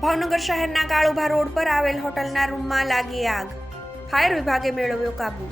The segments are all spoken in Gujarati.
ભાવનગર શહેરના કાળુભા રોડ પર આવેલ હોટલના રૂમમાં લાગી આગ. ફાયર વિભાગે મેળવ્યો કાબુ.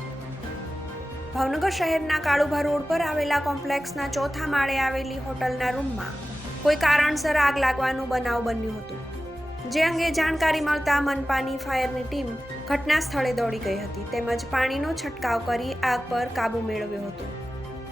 ભાવનગર શહેરના કાળુભા રોડ પર આવેલા કોમ્પ્લેક્સના ચોથા માળે આવેલી હોટલના રૂમમાં કોઈ કારણસર આગ લાગવાનું બનાવ બન્યું હતું. જે અંગે જાણકારી મળતા મનપાની ફાયરની ટીમ ઘટના સ્થળે દોડી ગઈ હતી, તેમજ પાણીનો છંટકાવ કરી આગ પર કાબુ મેળવ્યો હતો.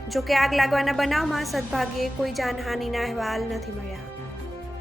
જોકે આગ લાગવાના બનાવમાં સદભાગ્યે કોઈ જાનહાનિના અહેવાલ નથી મળ્યા.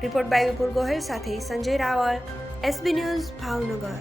રિપોર્ટ બાય વિપુલ ગોહિલ સાથે સંજય રાવલ એસબી ન્યૂઝ ભાવનગર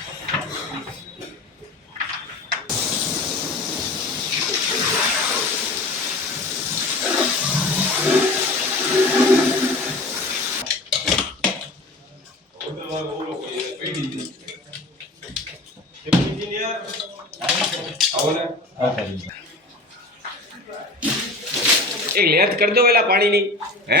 એક લેન્થ કરી દો પેલા પાણીની હે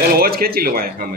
એનો વોચ ખેંચી લો ભાઈ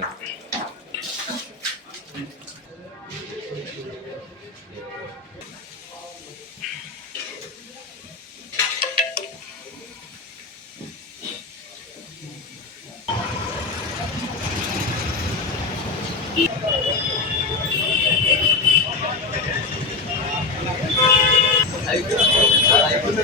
સામે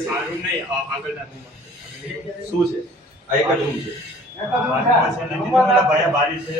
સારું નહીં આ- આગળના રૂમમાં. શું છે આ એક જ રૂમ છે બારીમાં છે ને, કીધું પેલા ભાઈએ બારી છે.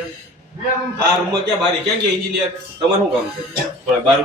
આ રૂમમાં ક્યાં બારી? ક્યાં ગયો એન્જિનિયર તમારું શું કામ છે? થોડા બાર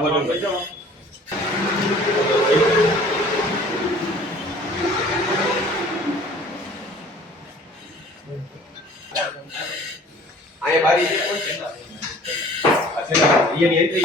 અહીંયા entry.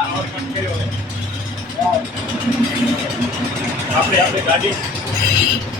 આપણે આપણે ગાડી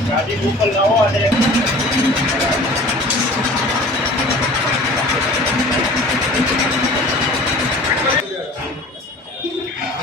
ગાડી ઉપર લાવો અને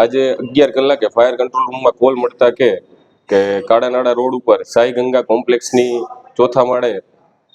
આજે અગિયાર કલાકે ફાયર કંટ્રોલ રૂમમાં કોલ મળતા કે કે કાળાનાળા રોડ ઉપર સાઈ ગંગા કોમ્પ્લેક્સની ચોથા માળે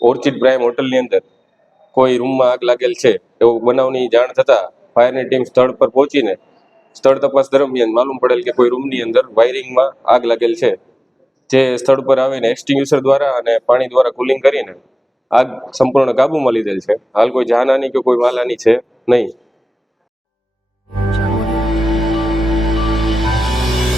ઓર્ચિડ પ્રાઇમ હોટલની અંદર કોઈ રૂમમાં આગ લાગેલ છે, એવો બનાવની જાણ થતાં ફાયરની ટીમ સ્થળ પર પહોંચીને સ્થળ તપાસ દરમિયાન માલુમ પડેલ કે કોઈ રૂમની અંદર વાયરિંગમાં આગ લાગેલ છે. જે સ્થળ પર આવીને એક્સટિંગ્યુશર દ્વારા અને પાણી દ્વારા કુલિંગ કરીને આગ સંપૂર્ણ કાબૂમાં લીધેલ છે. હાલ કોઈ જાનહાની કે કોઈ માલહાની છે? નહીં